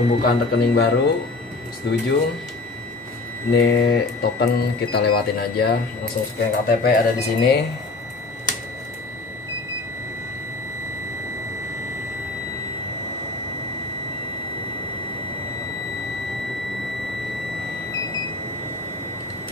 pembukaan rekening baru setuju? Ini token kita lewatin aja langsung scan KTP ada di sini.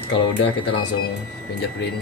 Kalau udah kita langsung fingerprint.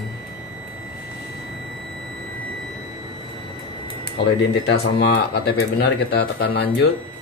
Kalau identitas sama KTP benar kita tekan lanjut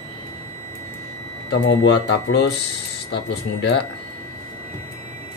kita mau buat taplus taplus muda.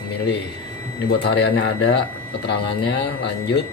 Memilih. Ini buat hariannya ada keterangannya lanjut.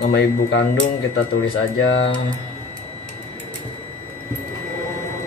Nama ibu kandung kita tulis aja.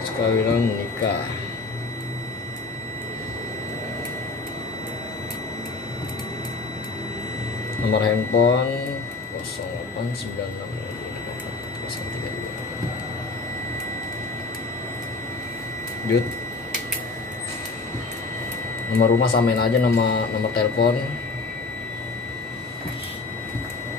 Sekalian menikah nomor handphone 0896 Jut. Nomor rumah samain aja nama nomor telepon.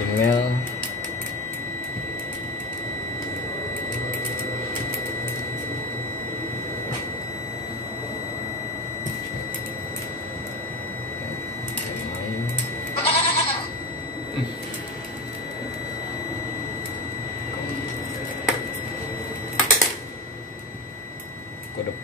Email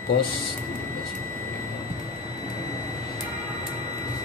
kode pos.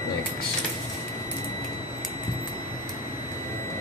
Next.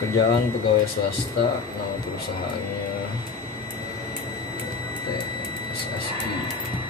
Kerjaan pegawai swasta nama perusahaannya. TSSI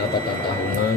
pendapatan tahunan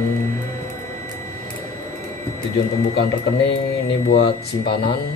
tujuan pembukaan rekening ini buat simpanan.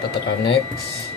Kita tekan next.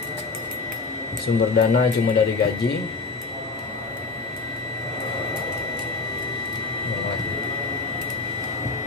Sumber dana cuma dari gaji.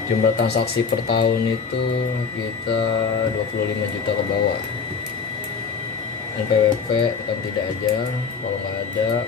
Jumlah transaksi per tahun itu kita 25 juta ke bawah. NPWP tekan tidak aja kalau nggak ada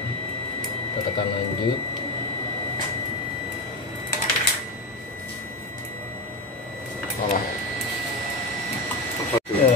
kita tekan lanjut salah ya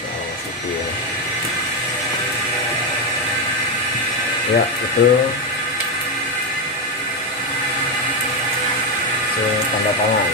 salah sipil ya. Itu. So, tanda tangan.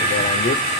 Kita lanjut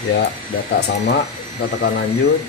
ya data sama kita tekan lanjut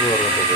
keluar KTP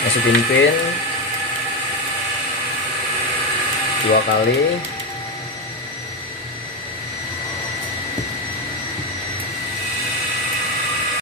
masukin pin dua kali